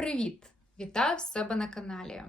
Привіт! Вітаю в себе на каналі.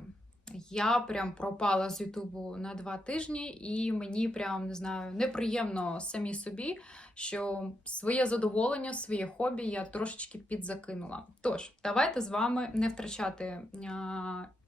Я прям пропала з Ютубу на два тижні, і мені прям не знаю, неприємно самі собі, що своє задоволення, своє хобі я трошечки підзакинула. Тож, давайте з вами не втрачати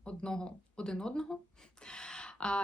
одного один одного.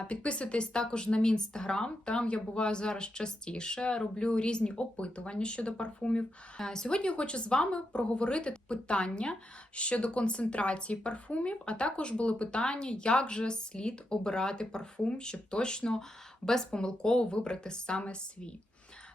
Підписуйтесь також на мій інстаграм, там я буваю зараз частіше, роблю різні опитування щодо парфумів. Е, Сьогодні я хочу з вами проговорити питання щодо концентрації парфумів, а також були питання, як же слід обирати парфум, щоб точно безпомилково вибрати саме свій.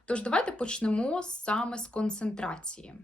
Тож давайте почнемо саме з концентрації.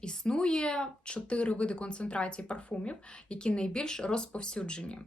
Існує чотири види концентрації парфумів, які найбільш розповсюджені.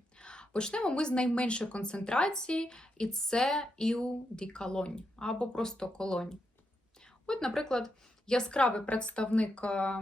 Почнемо ми з найменшої концентрації, і це Іу ді Колонь, або просто колонь. От, наприклад, яскравий представник е,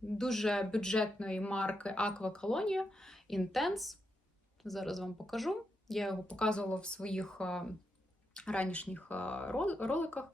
дуже бюджетної марки Aqua Intense. Зараз вам покажу. Я його показувала в своїх е, ранішніх е, роликах.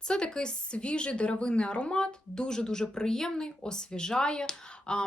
Це такий свіжий деревинний аромат, дуже-дуже приємний, освіжає.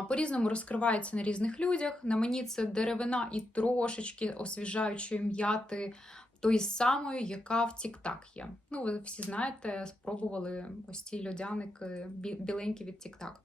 По-різному розкривається на різних людях. На мені це деревина і трошечки освіжаючої м'яти, тої самої, яка в Тік-Так є. Ну, ви всі знаєте, спробували ось ці льодяники біленькі від Тік-Так.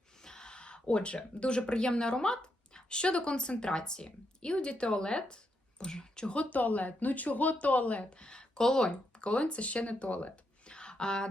Отже, дуже приємний аромат. Щодо концентрації, Іоді туалет. Боже, чого туалет? Ну чого туалет? Колонь. Колонь це ще не туалет.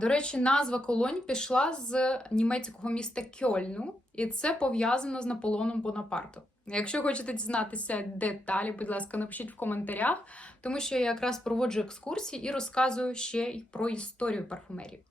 До речі, назва колонь пішла з німецького міста Кьольну, і це пов'язано з Наполеоном Бонапартом. Якщо хочете дізнатися деталі, будь ласка, напишіть в коментарях, тому що я якраз проводжу екскурсії і розказую ще й про історію парфумерії.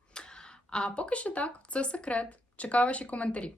А поки що так, це секрет. Чекаю ваші коментарі.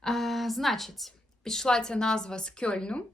А, значить, пішла ця назва з Кьольну,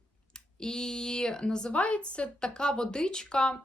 і називається така водичка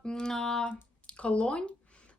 колонь.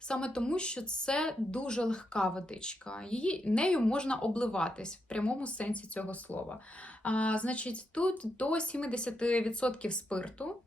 Саме тому, що це дуже легка водичка. Її нею можна обливатись в прямому сенсі цього слова. А, значить, тут до 70% спирту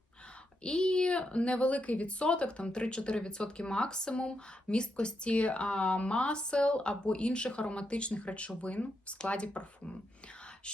і невеликий відсоток, там 3-4% максимум місткості а, масел або інших ароматичних речовин в складі парфуму.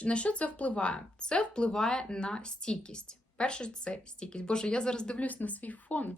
На що це впливає? Це впливає на стійкість. Перше, це стійкість. Боже, я зараз дивлюсь на свій фон.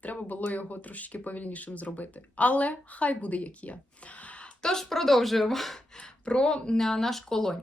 Треба було його трошечки повільнішим зробити. Але хай буде як є. Тож продовжуємо про наш колонь.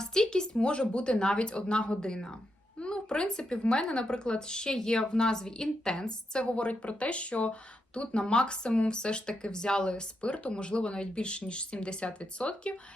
Стійкість може бути навіть одна година. Ну, в принципі, в мене, наприклад, ще є в назві інтенс. Це говорить про те, що тут на максимум все ж таки взяли спирту, можливо, навіть більше ніж 70%,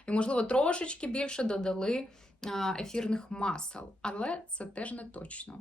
і, можливо, трошечки більше додали ефірних масел. Але це теж не точно.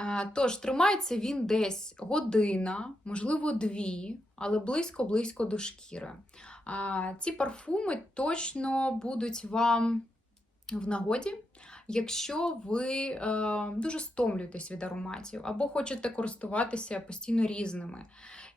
А, Тож, тримається він десь година, можливо, дві, але близько-близько до шкіри. Ці парфуми точно будуть вам в нагоді, якщо ви е, дуже стомлюєтесь від ароматів або хочете користуватися постійно різними.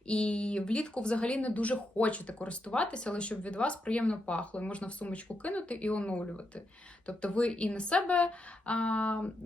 І влітку взагалі не дуже хочете користуватися, але щоб від вас приємно пахло, і можна в сумочку кинути і оновлювати. Тобто ви і на себе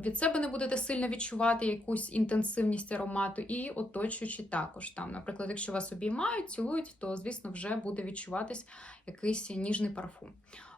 від себе не будете сильно відчувати якусь інтенсивність аромату, і оточуючи також там. Наприклад, якщо вас обіймають, цілують, то звісно вже буде відчуватись якийсь ніжний парфум.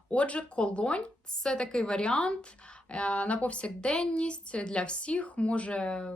Отже, колонь це такий варіант е, на повсякденність для всіх, може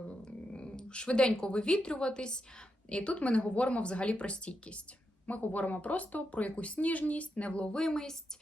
швиденько вивітрюватись. І тут ми не говоримо взагалі про стійкість. Ми говоримо просто про якусь ніжність, невловимість,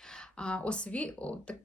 осві... О, так...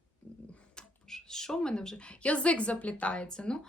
Що в мене вже? Язик заплітається. Ну,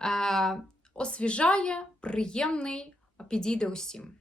е, освіжає, приємний, підійде усім.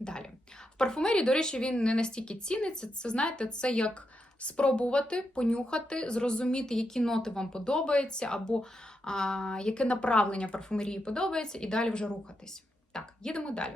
Далі. В парфумерії, до речі, він не настільки ціниться. Це, знаєте, це як спробувати, понюхати, зрозуміти, які ноти вам подобаються, або а, яке направлення парфумерії подобається, і далі вже рухатись. Так, їдемо далі.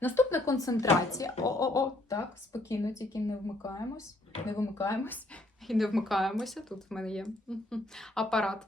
Наступна концентрація. О-о-о, так, спокійно, тільки не вмикаємось, не вимикаємось і не вмикаємося. Тут в мене є апарат.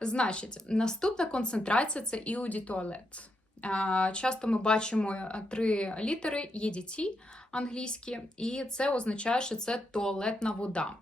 Значить, наступна концентрація це іоді туалет. А, Часто ми бачимо е, три літери EDT англійські, і це означає, що це туалетна вода.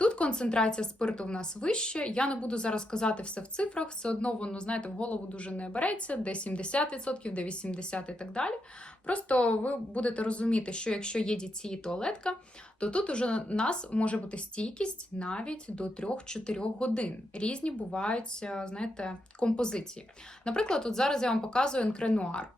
Тут концентрація спирту в нас вища. Я не буду зараз казати все в цифрах, все одно воно, знаєте, в голову дуже не береться, де 70%, де 80% і так далі. Просто ви будете розуміти, що якщо є діці і туалетка, то тут уже нас може бути стійкість навіть до 3-4 годин. Різні бувають, е, знаєте, композиції. Наприклад, от зараз я вам показую Енкренуар.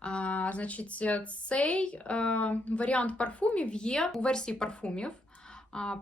А, значить, цей е, варіант парфумів є у версії парфумів, а,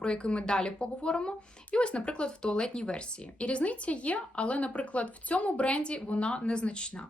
про який ми далі поговоримо. І ось, наприклад, в туалетній версії. І різниця є, але, наприклад, в цьому бренді вона незначна.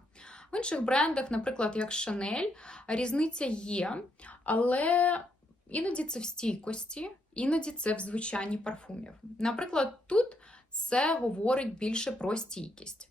В інших брендах, наприклад, як Chanel, різниця є, але іноді це в стійкості, іноді це в звучанні парфумів. Наприклад, тут це говорить більше про стійкість.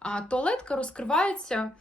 А туалетка розкривається,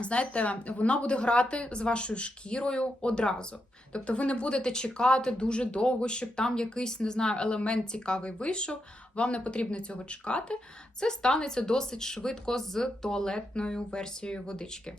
знаєте, вона буде грати з вашою шкірою одразу. Тобто ви не будете чекати дуже довго, щоб там якийсь, не знаю, елемент цікавий вийшов. Вам не потрібно цього чекати. Це станеться досить швидко з туалетною версією водички.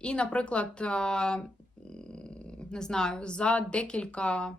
І, наприклад, не знаю, за декілька,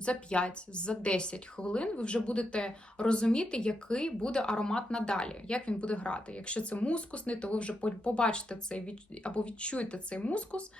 за 5, за 10 хвилин ви вже будете розуміти, який буде аромат надалі, як він буде грати. Якщо це мускусний, то ви вже побачите цей або відчуєте цей мускус.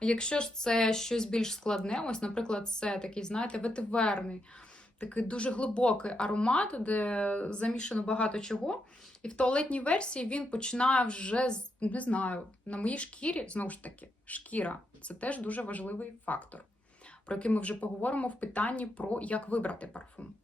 Якщо ж це щось більш складне, ось, наприклад, це такий, знаєте, ветиверний, такий дуже глибокий аромат, де замішано багато чого. І в туалетній версії він починає вже не знаю, на моїй шкірі, знову ж таки, шкіра це теж дуже важливий фактор, про який ми вже поговоримо в питанні про як вибрати парфум.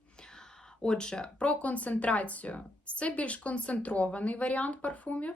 Отже, про концентрацію. Це більш концентрований варіант парфумів,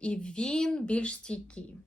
і він більш стійкий.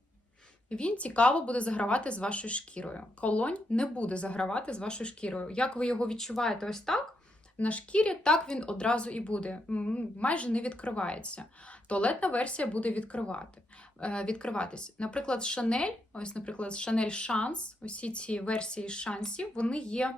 Він цікаво буде загравати з вашою шкірою. Колонь не буде загравати з вашою шкірою. Як ви його відчуваєте ось так на шкірі, так він одразу і буде. Майже не відкривається. Туалетна версія буде відкривати, е, відкриватись. Наприклад, Chanel, ось, наприклад, Chanel Chance, усі ці версії шансів, вони є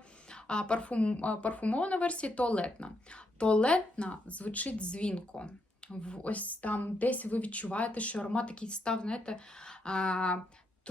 парфум, парфумована версія, туалетна. Туалетна звучить дзвінко. Ось там десь ви відчуваєте, що аромат такий став, знаєте,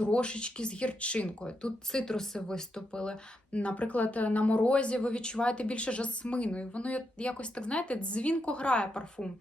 трошечки з гірчинкою. Тут цитруси виступили. Наприклад, на морозі ви відчуваєте більше жасмину. І воно якось так, знаєте, дзвінко грає парфум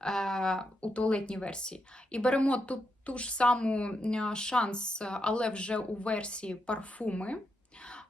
е, у туалетній версії. І беремо ту, ту ж саму е, шанс, але вже у версії парфуми.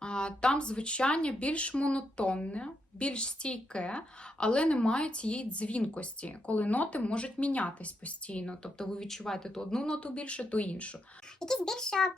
А, Там звучання більш монотонне, більш стійке, але немає цієї дзвінкості, коли ноти можуть мінятись постійно. Тобто ви відчуваєте то одну ноту більше, то іншу. Якийсь більш е,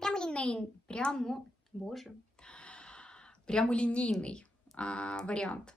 прямоліней, е. Прямо, боже, прямолінійний а, варіант.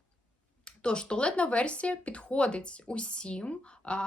Тож, туалетна версія підходить усім,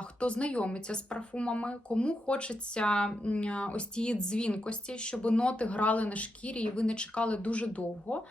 хто знайомиться з парфумами, кому хочеться ось тієї дзвінкості, щоб ноти грали на шкірі і ви не чекали дуже довго.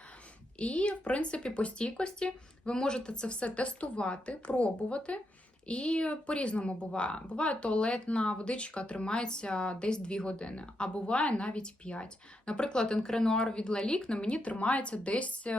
І, в принципі, по стійкості ви можете це все тестувати, пробувати. І по-різному буває. Буває, туалетна водичка тримається десь 2 години, а буває навіть 5. Наприклад, енкренуар від Лалік на мені тримається десь е,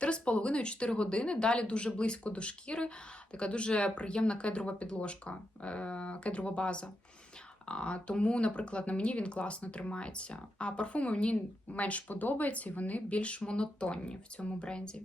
3,5-4 години. Далі дуже близько до шкіри, така дуже приємна кедрова підложка, е, кедрова база. Тому, наприклад, на мені він класно тримається. А парфуми мені менш подобаються і вони більш монотонні в цьому бренді.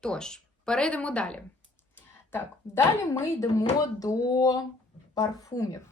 Тож, перейдемо далі. Так, далі ми йдемо до парфумів.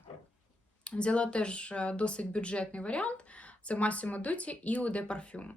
Взяла теж е, досить бюджетний варіант. Це Massimo Dutti Eau de Parfum.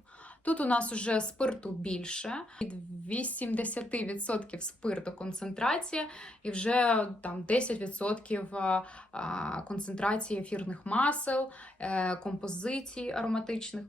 Тут у нас вже спирту більше, від 80% спирту концентрація, і вже там 10% а, а, концентрації ефірних масел, е, композицій ароматичних.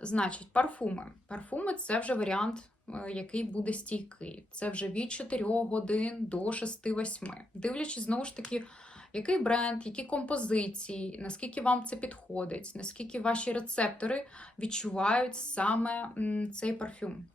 Значить, парфуми. Парфуми це вже варіант, е, який буде стійкий. Це вже від 4 годин до 6-8. Дивлячись, знову ж таки, який бренд, які композиції, наскільки вам це підходить, наскільки ваші рецептори відчувають саме цей парфюм.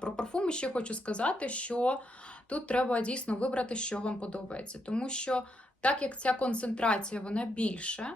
Про парфуми ще хочу сказати, що тут треба дійсно вибрати, що вам подобається. Тому що, так як ця концентрація вона більше,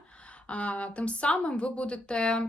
тим самим ви будете,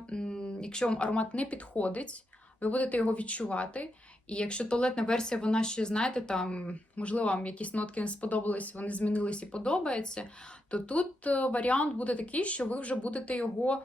якщо вам аромат не підходить, ви будете його відчувати. І якщо туалетна версія, вона ще, знаєте, там, можливо, вам якісь нотки не сподобались, вони змінились і подобаються, то тут е, варіант буде такий, що ви вже будете його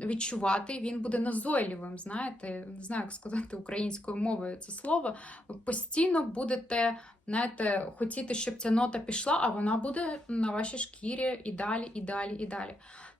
відчувати, він буде назойливим. Знаєте, не знаю, як сказати українською мовою це слово. Ви постійно будете, знаєте, хотіти, щоб ця нота пішла, а вона буде на вашій шкірі і далі, і далі, і далі.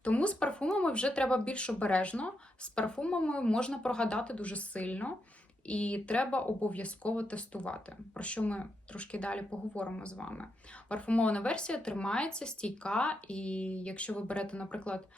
Тому з парфумами вже треба більш обережно. З парфумами можна прогадати дуже сильно. І треба обов'язково тестувати, про що ми трошки далі поговоримо з вами. Парфумована версія тримається стійка, і якщо ви берете, наприклад,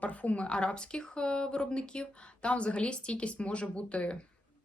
парфуми арабських е, виробників, там взагалі стійкість може бути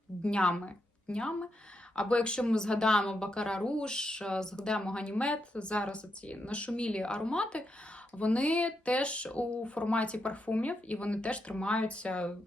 днями. днями. Або якщо ми згадаємо Бакара Руш, е, згадаємо Ганімет, зараз ці нашумілі аромати, вони теж у форматі парфумів і вони теж тримаються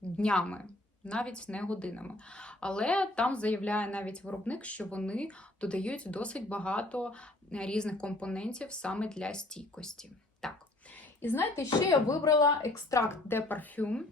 днями, навіть не годинами. Але там заявляє навіть виробник, що вони додають досить багато різних компонентів саме для стійкості. Так. І знаєте, ще я вибрала екстракт де парфюм.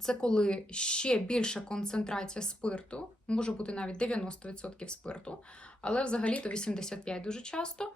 Це коли ще більша концентрація спирту, може бути навіть 90% спирту, але взагалі-то 85% дуже часто.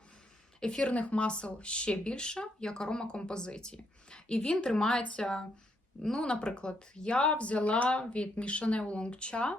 Ефірних масел ще більше, як арома композиції. І він тримається. Ну, наприклад, я взяла від Мішане Улонгча.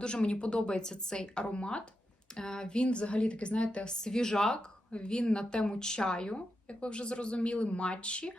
Дуже мені подобається цей аромат. Е, Він взагалі такий, знаєте, свіжак, він на тему чаю, як ви вже зрозуміли, матчі. Е,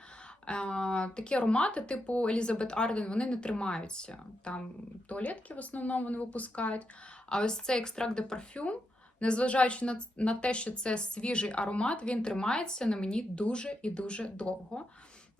Такі аромати, типу Елізабет Арден, вони не тримаються. Там туалетки в основному вони випускають. А ось цей екстракт де парфюм, незважаючи на, на те, що це свіжий аромат, він тримається на мені дуже і дуже довго.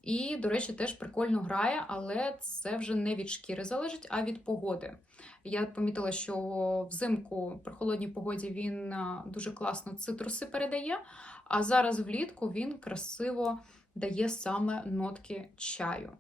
І, до речі, теж прикольно грає, але це вже не від шкіри залежить, а від погоди. Я помітила, що взимку при холодній погоді він дуже класно цитруси передає, а зараз влітку він красиво дає саме нотки чаю.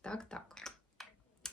Так, так.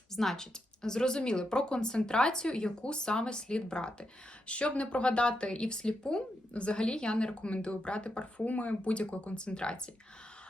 Значить, зрозуміли про концентрацію, яку саме слід брати. Щоб не прогадати і всліпу, взагалі я не рекомендую брати парфуми будь-якої концентрації.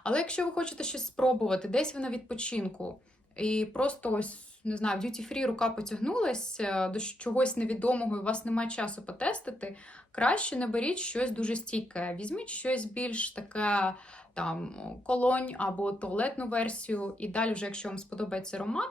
Але якщо ви хочете щось спробувати, десь ви на відпочинку, і просто ось не знаю, duty free рука потягнулася до чогось невідомого, і у вас немає часу потестити, краще не беріть щось дуже стійке. Візьміть щось більш таке там колонь або туалетну версію, і далі, вже, якщо вам сподобається аромат,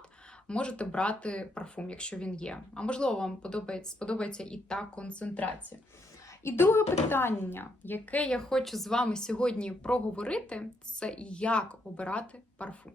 можете брати парфум, якщо він є. А можливо, вам подобається, сподобається і та концентрація. І друге питання, яке я хочу з вами сьогодні проговорити, це як обирати парфум.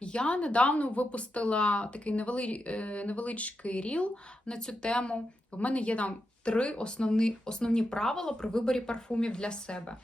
Я недавно випустила такий невели... е, невеличкий ріл на цю тему. В мене є там три основні, основні правила при виборі парфумів для себе.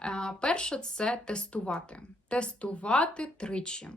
Е, Перше це тестувати. Тестувати тричі.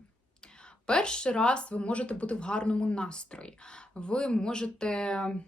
Перший раз ви можете бути в гарному настрої. Ви можете,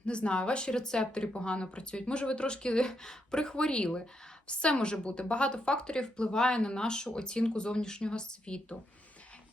не знаю, ваші рецептори погано працюють, може, ви трошки прихворіли. Все може бути. Багато факторів впливає на нашу оцінку зовнішнього світу.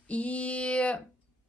І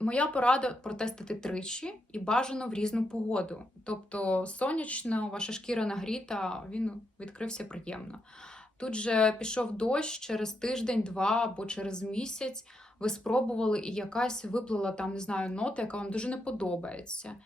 моя порада протестити тричі і бажано в різну погоду. Тобто, сонячно, ваша шкіра нагріта, він відкрився приємно. Тут же пішов дощ через тиждень-два або через місяць ви спробували, і якась виплила там, не знаю, нота, яка вам дуже не подобається.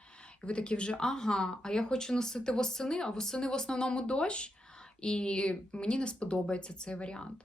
І ви такі вже, ага, а я хочу носити восени, а восени в основному дощ, і мені не сподобається цей варіант.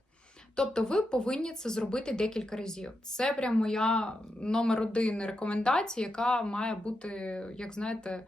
Тобто ви повинні це зробити декілька разів. Це прям моя номер один рекомендація, яка має бути, як знаєте,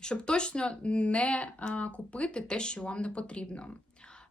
щоб точно не купити те, що вам не потрібно.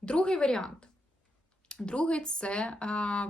Другий варіант. Другий це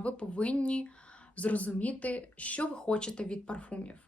ви повинні зрозуміти, що ви хочете від парфумів.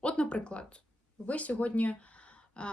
От, наприклад, ви сьогодні, а,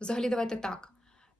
взагалі, давайте так.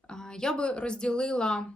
А, я би розділила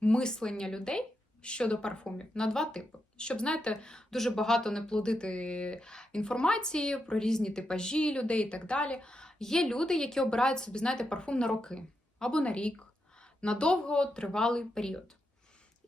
мислення людей щодо парфумів на два типи. Щоб, знаєте, дуже багато не плодити інформації про різні типажі людей і так далі. Є люди, які обирають собі, знаєте, парфум на роки або на рік, на довготривалий період.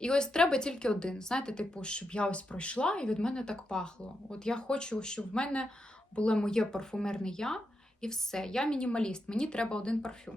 І ось треба тільки один. Знаєте, типу, щоб я ось пройшла і від мене так пахло. От я хочу, щоб в мене було моє парфумерне я, і все. Я мінімаліст, мені треба один парфюм.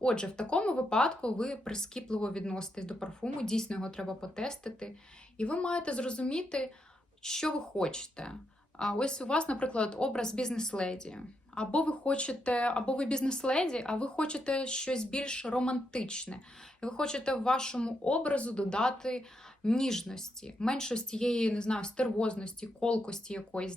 Отже, в такому випадку ви прискіпливо відноситесь до парфуму, дійсно його треба потестити, і ви маєте зрозуміти, що ви хочете. А ось у вас, наприклад, образ бізнес-леді, Або ви хочете, або ви бізнес-леді, а ви хочете щось більш романтичне. І ви хочете вашому образу додати ніжності, менше з не знаю, стервозності, колкості якоїсь,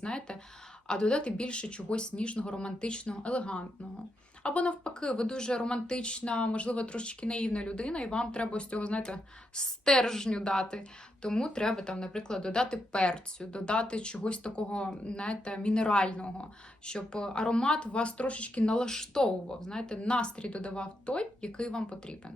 знаєте, а додати більше чогось ніжного, романтичного, елегантного. Або навпаки, ви дуже романтична, можливо, трошечки наївна людина, і вам треба ось цього, знаєте, стержню дати. Тому треба там, наприклад, додати перцю, додати чогось такого, знаєте, мінерального, щоб аромат вас трошечки налаштовував, знаєте, настрій додавав той, який вам потрібен.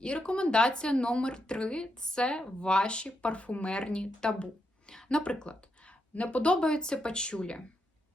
І рекомендація номер три це ваші парфумерні табу. Наприклад, не подобаються пачулі,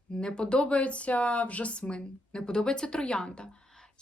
не подобається жасмин, не подобається троянда.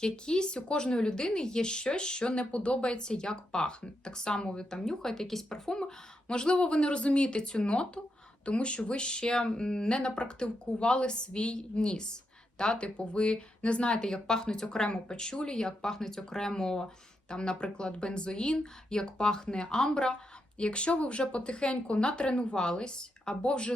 Якісь у кожної людини є щось, що не подобається, як пахне. Так само ви там нюхаєте якісь парфуми. Можливо, ви не розумієте цю ноту, тому що ви ще не напрактикували свій ніс. Та? Типу, ви не знаєте, як пахнуть окремо пачулі, як пахнуть окремо, там, наприклад, бензоїн, як пахне амбра. Якщо ви вже потихеньку натренувались або вже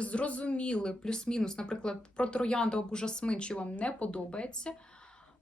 зрозуміли плюс-мінус, наприклад, про троянду або жасмин, чи вам не подобається,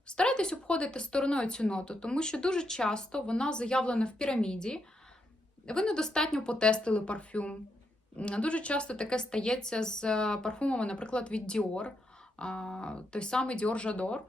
старайтесь обходити стороною цю ноту, тому що дуже часто вона заявлена в піраміді. Ви недостатньо потестили парфюм. Дуже часто таке стається з е, парфумами, наприклад, від Dior. Той самий Dior J'adore.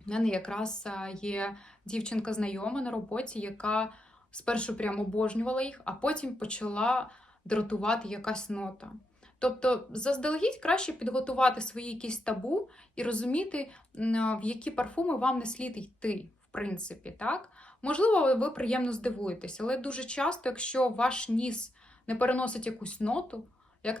У мене якраз є дівчинка знайома на роботі, яка спершу прямо обожнювала їх, а потім почала дратувати якась нота. Тобто, заздалегідь краще підготувати свої якісь табу і розуміти, в які парфуми вам не слід йти, в принципі, так? Можливо, ви приємно здивуєтесь, але дуже часто, якщо ваш ніс не переносить якусь ноту, як,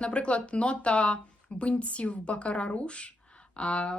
наприклад, нота бинців Бакара Руш,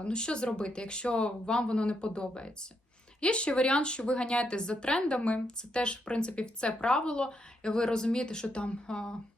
ну що зробити, якщо вам воно не подобається? Є ще варіант, що ви ганяєтесь за трендами. Це теж, в принципі, це правило, і ви розумієте, що там,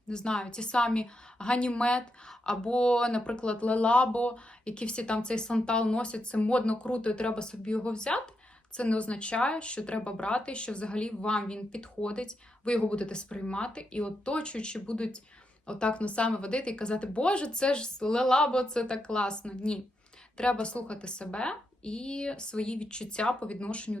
не знаю, ті самі ганімет або, наприклад, лелабо, які всі там цей сантал носять, це модно, круто, і треба собі його взяти. Це не означає, що треба брати, що взагалі вам він підходить, ви його будете сприймати, і оточуючі будуть отак носами водити і казати, Боже, це ж лелабо, це так класно. Ні. Треба слухати себе і свої відчуття по відношенню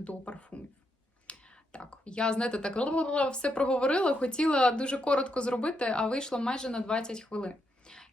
до парфумів. Так, я, знаєте, так все проговорила, хотіла дуже коротко зробити, а вийшло майже на 20 хвилин.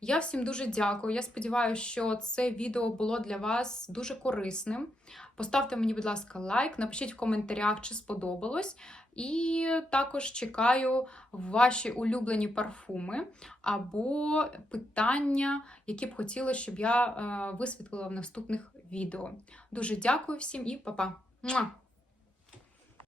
Я всім дуже дякую. Я сподіваюся, що це відео було для вас дуже корисним. Поставте мені, будь ласка, лайк, напишіть в коментарях, чи сподобалось. І також чекаю ваші улюблені парфуми або питання, які б хотіли, щоб я е, висвітлила в наступних відео. Дуже дякую всім і па-па!